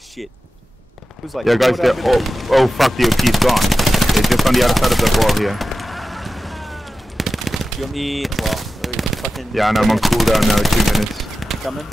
of shit. Who's like, Yeah, guys, what they're. Oh, oh, fuck, the OP's gone. They're just on the other side of the wall here. do? You want me? Well, fucking. Yeah, and I'm on cooldown now, two minutes. Coming.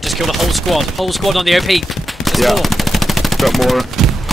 Just killed a whole squad. Whole squad on the OP. There's Yeah. four. Got more.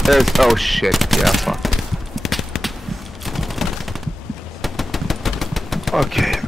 There's. Oh shit. Yeah, fuck. Okay.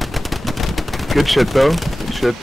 Good shit though. Good shit.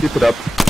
Keep it up.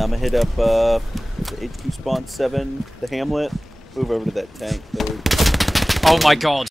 Yeah, I'm gonna hit up uh, the HQ spawn seven, the Hamlet. Move over to that tank. There. Oh my god.